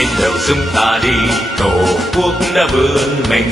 trên đầu chúng ta đi, tổ quốc đã vươn mình.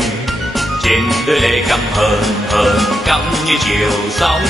Trên đôi lệ căm hờn hờn cắm như chiều sóng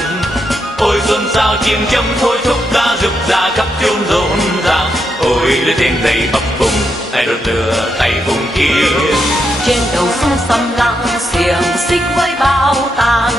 ôi xuân sao chim châm thôi thúc ta rực ra khắp chốn rộn ràng ôi lưới tên dây bập bùng tay đốt lửa tay vùng kia. Trên đầu sông xăm lặng xiềng xích với bao tàn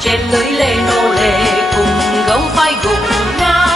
trên lưới lê nô lệ cùng gấu vai gục ngã.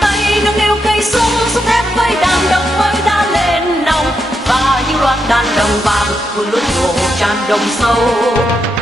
Tay nâng niu cây súng súng thép với đàn đồng mới đã lên nòng và những loạt đàn đồng vàng cuốn lút hồ tràn đồng sâu.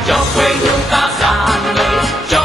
Cho quê hương ta giàn ngời cho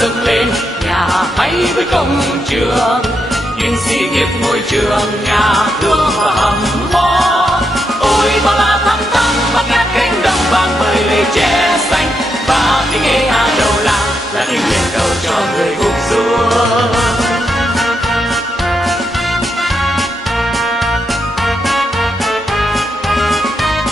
dâng lên nhà máy với công trường. Những sĩ nghiệp ngôi trường nhà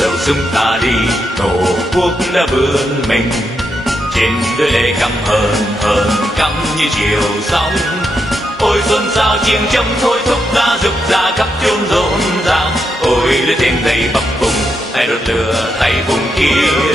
đầu chúng ta đi, tổ quốc đã vươn mình. Trên đôi lệ căm hờn hờn căm như chiều sóng. Ôi xuân sao chiêm châm, thôi thúc ta rực ra khắp chốn rộn ràng ôi lưỡi tên đầy bập bùng tay đốt lửa tay vùng kia.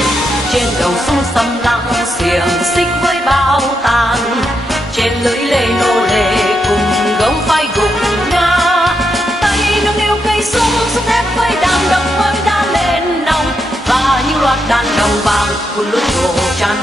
Trên đầu sông xăm lặng xiềng xích với bao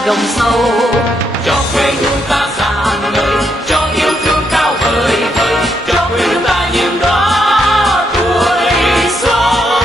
hồ đồng sâu. Cho quê hương ta giàn ngời cho yêu thương cao vời vời. Cho quê hương ta những đóa tuổi xuân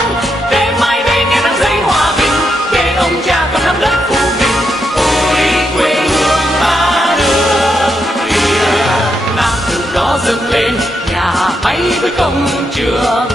để mai đây nghe nắng dậy hòa bình, để ông cha còn nắm đất phù mình ôi quê hương ta được Việt Nam từ đó dâng lên, nhà máy với công trường.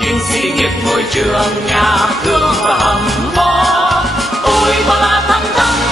Những sĩ nghiệp môi trường, nhà thương và hầm mỏ ôi bao la thăng thăng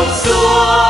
ngọc